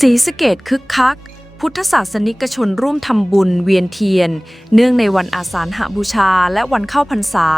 ศรีสะเกดคึกคัก พุทธศาสนิกชนร่วมทำบุญเวียนเทียน เนื่องในวันอาสาฬหบูชาและวันเข้าพรรษา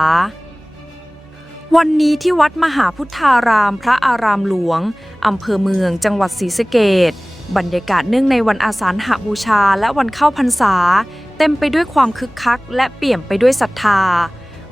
วันนี้ที่วัดมหาพุทธารามพระอารามหลวงอำเภอเมืองจังหวัดศรีสะเกดบรรยากาศเนื่องในวันอาสาฬหบูชาและวันเข้าพรรษา เต็มไปด้วยความคึกคัก และเปี่ยมไปด้วยศรัทธา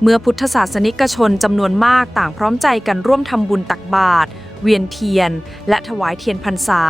เมื่อพุทธศาสนิกชนจำนวนมากต่างพร้อมใจกันร่วมทำบุญตักบาตรเวียนเทียน และถวายเทียนพรรษา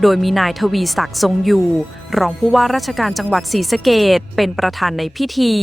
โดยมีนายทวีศักดิ์ทรงอยู่ รองผู้ว่าราชการจังหวัดศรีสะเกดเป็นประธานในพิธี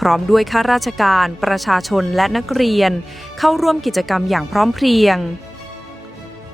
พร้อมด้วยข้าราชการ ประชาชนและนักเรียน เข้าร่วมกิจกรรมอย่างพร้อมเพรียง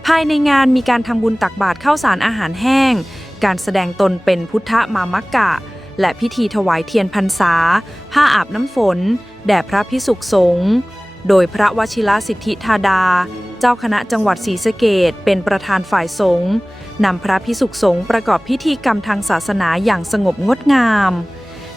ภายในงานมีการทำบุญตักบาตรข้าวสารอาหารแห้ง การแสดงตนเป็นพุทธมามกะ และพิธีถวายเทียนพรรษา ผ้าอาบน้ำฝน แด่พระพิสุขสงฆ์โดยพระวชิรสิทธิธาดา จ้าคณะจังหวัดศรีสะเกดเป็นประธานฝ่ายสงฆ์นำพระพิสุขสงฆ์ประกอบพิธีกรรมทางศาสนาอย่างสงบงดงาม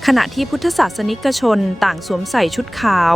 ขณะที่พุทธศาสนิกชนต่างสวมใส่ชุดขาว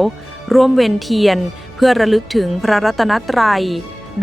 ร่วมเวียนเทียน เพื่อระลึกถึงพระรัตนตรัย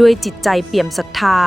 ด้วยจิตใจเปี่ยมศรัทธา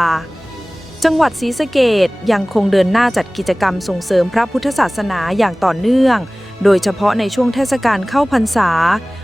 จังหวัดศรีสะเกดยังคงเดินหน้าจัดกิจกรรมส่งเสริมพระพุทธศาสนาอย่างต่อเนื่อง โดยเฉพาะในช่วงเทศกาลเข้าพรรษา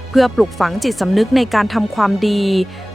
เพื่อปลุกฝังจิตสำนึกในการทำความดี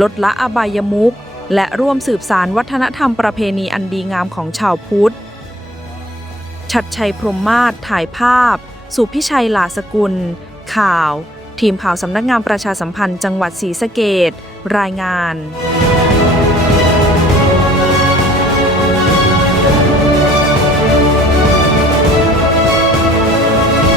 ลดละอบายมุขและร่วมสืบสารวัฒนธรรมประเพณีอันดีงามของชาวพุทธ ชัดชัยพรมมาศถ่ายภาพ สุพิชัยหลาสกุล ข่าว ทีมข่าวสำนักงานประชาสัมพันธ์จังหวัดศรีสะเกดรายงาน